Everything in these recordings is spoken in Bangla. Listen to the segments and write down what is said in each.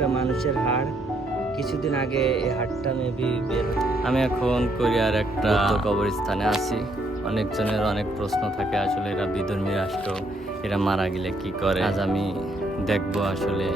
একটা মানুষের হাড়। কিছুদিন আগে এই হাড়টা মেবি বের আমি এখন কোরিয়ার একটা কবরস্থানে আছি। অনেকজনের অনেক প্রশ্ন থাকে, আসলে এরা বিধর্মী রাষ্ট্র, এরা মারা গেলে কি করে? আজ আমি দেখব আসলে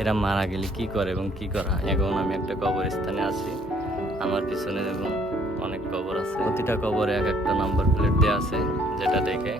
এরা মারা গেলে কি করে এবং কি করা। এখন আমি একটা কবরস্থানে আছি, আমার পিছনে এবং অনেক কবর আছে। প্রতিটা কবরে এক একটা নাম্বার প্লেট দেওয়া আছে, যেটা দেখে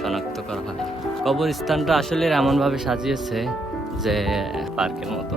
শনাক্ত করা হয়। কবরস্থানটা আসলে এমনভাবে সাজিয়েছে যে পার্কের মতো।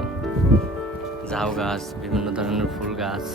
ঝাউ গাছ, বিভিন্ন ধরনের ফুল গাছ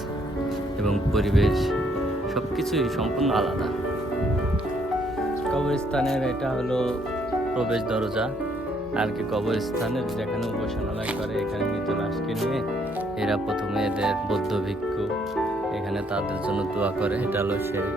এবং পরিবেশ সব কিছুই সম্পূর্ণ আলাদা। কবরস্থানের এটা হলো প্রবেশ দরজা। আর কি কবরস্থানের যেখানে উপাসনালয় করে, এখানে মৃত লাশকে নিয়ে এরা প্রথমে এদের বৌদ্ধ ভিক্ষু এখানে তাদের জন্য দোয়া করে। এটা হলো সেই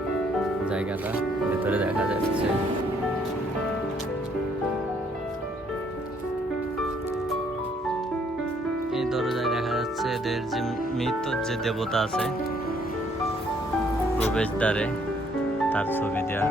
জায়গাটা। ভেতরে দেখা যাচ্ছে দরজায় দেখা যাচ্ছে এদের যে মৃত যে দেবতা আছে, প্রবেশদ্বারে তার ছবি দেওয়া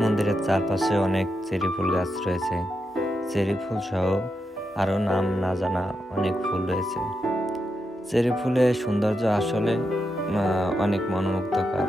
মন্দিরের চারপাশে অনেক চেরি ফুল গাছ রয়েছে। চেরি ফুল সহ আরও নাম না জানা অনেক ফুল রয়েছে। চেরি ফুলের সৌন্দর্য আসলে অনেক মনোমুগ্ধকর,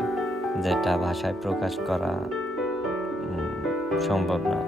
যেটা ভাষায় প্রকাশ করা সম্ভব না।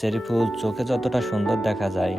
চেরি ফুল চোখে যতটা সুন্দর দেখা যায়?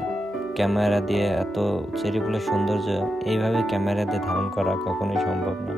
ক্যামেরা দিয়ে এত চেরি ফুলের সৌন্দর্য এইভাবে ক্যামেরা দিয়ে ধারণ করা কখনোই সম্ভব না।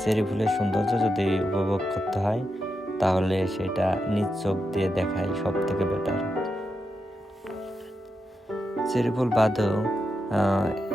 চেরি ফুলের সৌন্দর্য যদি উপভোগ করতে হয়, তাহলে সেটা নিজ চোখ দিয়ে দেখাই সব থেকে বেটার চেরি ফুল বাদেও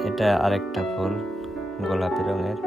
এটা আরেকটা ফুল, গোলাপি রঙের।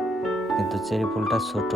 কিন্তু চেরি ফুলটা ছোট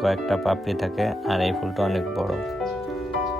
কয়েকটা পাপড়ি থাকে, আর এই ফুলটা অনেক বড়।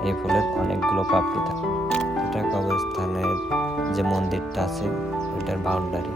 এই ফুলের অনেকগুলো পাপড়ি থাকে। এটা কবরস্থানের যে মন্দিরটা আছে ওটার বাউন্ডারি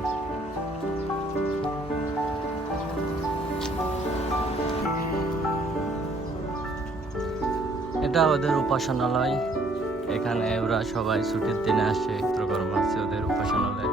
এটা ওদের উপাসনালয়। এখানে ওরা সবাই ছুটির দিনে আসে চিত্রকর্ম আছে ওদের উপাসনালয়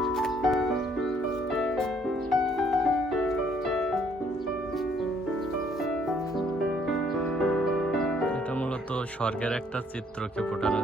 স্বর্গের একটা চিত্রকে ফোটানো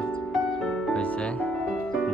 হয়েছে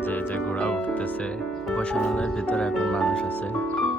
যে যে ঘোড়া উঠতেছে। উপাসনালয়ের ভিতরে এখন মানুষ আছে,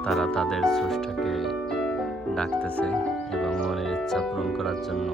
তারা তাদের স্রষ্টাকে ডাকতেছে এবং মনের ইচ্ছা পূরণ করার জন্য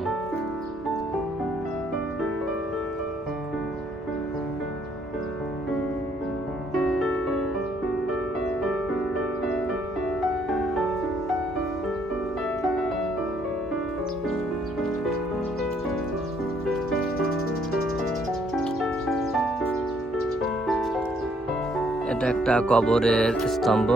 এটা একটা কবরের স্তম্ভ।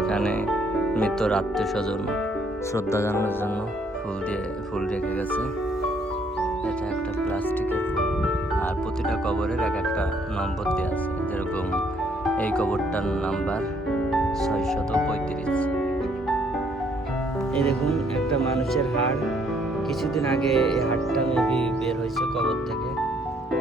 এখানে মৃত্যুর আত্মীয় স্বজন শ্রদ্ধা জানানোর জন্য ফুল দিয়ে, ফুল রেখে গেছে। এটা একটা প্লাস্টিকের আর প্রতিটা কবরের এক একটা নম্বর দেওয়া আছে। যেরকম এই কবরটার নাম্বার ছয়শত পঁয়ত্রিশ। এই দেখুন, একটা মানুষের হাড়। কিছুদিন আগে এই হাড়টা মেবি বের হয়েছে কবর থেকে।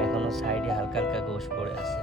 এখনও সাইডে হালকা হালকা গোশ পড়ে আছে।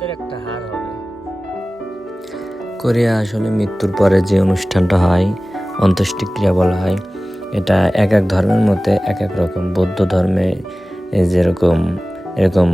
হাতের একটা হাড় হবে। কোরিয়া আসলে মৃত্যুর পরে যে অনুষ্ঠানটা হয় অন্ত্যেষ্টিক্রিয়া বলা হয়, এটা এক এক ধর্মের মধ্যে এক এক রকম। বৌদ্ধ ধর্মে যেরকম, এরকম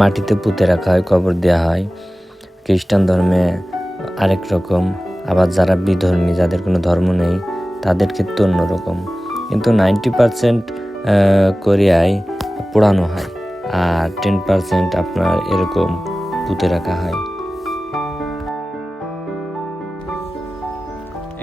মাটিতে পুঁতে রাখা হয়, কবর দেওয়া হয়। খ্রিস্টান ধর্মে আরেক রকম। আবার যারা বিধর্মী, যাদের কোনো ধর্ম নেই, তাদের ক্ষেত্রে অন্যরকম কিন্তু নাইনটি পারসেন্ট কোরিয়ায় পোড়ানো হয়। আর টেন পারসেন্ট আপনার এরকম পুঁতে রাখা হয়।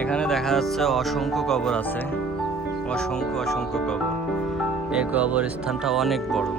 এখানে দেখা যাচ্ছে অসংখ্য কবর আছে। অসংখ্য অসংখ্য কবর। এই কবরস্থানটা অনেক বড়,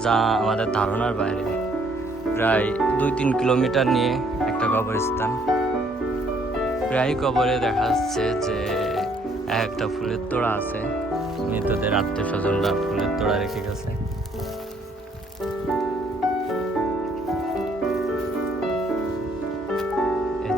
যা আমাদের ধারণার বাইরে। প্রায় দুই তিন কিলোমিটার নিয়ে একটা কবরস্থান। প্রায় কবরে দেখা যাচ্ছে যে একটা ফুলের তোড়া আছে। মৃতদের আত্মীয় স্বজনরা ফুলের তোড়া রেখে গেছে।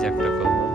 যে একটা কবর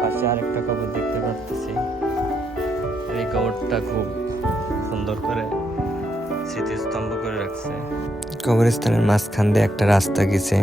পাশে আরেকটা কবর দেখতে পাচ্ছি। এই কবরটা খুব সুন্দর করে স্মৃতিস্তম্ভ করে রাখছে। কবরস্থানের মাঝখান দিয়ে একটা রাস্তা গেছে।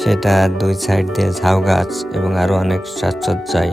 সেটা দুই সাইড দিয়ে ঝাউ গাছ এবং আরও অনেক সাজসজ্জায়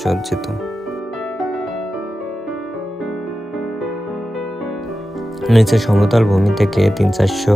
সজ্জিত। নিচে সমতল ভূমি থেকে তিন চারশো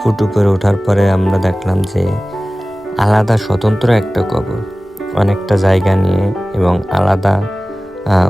ফুট উপরে ওঠার পরে আমরা দেখলাম যে আলাদা স্বতন্ত্র একটা কবর, অনেকটা জায়গা নিয়ে এবং আলাদা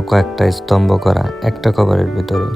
কয়েকটা স্তম্ভ করা একটা কবরের ভিতরে।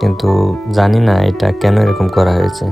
কিন্তু জানি না এটা কেন এরকম করা হয়েছে।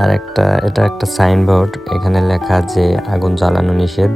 আর একটা, এটা একটা সাইনবোর্ড, এখানে লেখা যে আগুন জ্বালানো নিষেধ।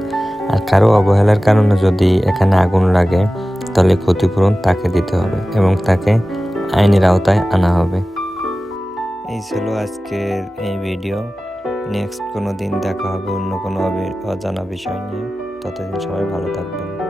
আর কারও অবহেলার কারণে যদি এখানে আগুন লাগে, তাহলে ক্ষতিপূরণ তাকে দিতে হবে এবং তাকে আইনের আওতায় আনা হবে। এই ছিল আজকের এই ভিডিও। নেক্সট কোনো দিন দেখা হবে অন্য কোনো অজানা বিষয় নিয়ে। ততদিন সবাই ভালো থাকবেন।